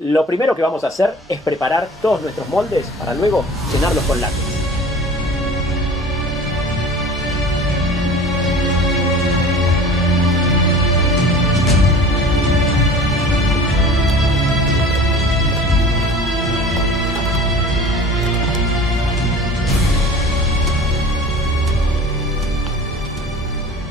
Lo primero que vamos a hacer es preparar todos nuestros moldes para luego llenarlos con látex.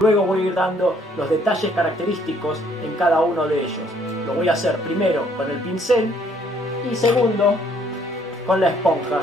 Luego voy a ir dando los detalles característicos en cada uno de ellos. Lo voy a hacer primero con el pincel y segundo con la esponja.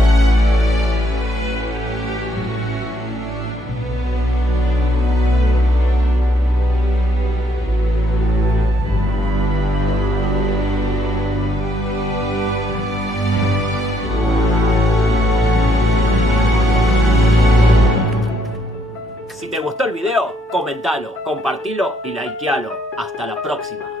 Te gustó el video, comentalo, compartilo y likealo. Hasta la próxima.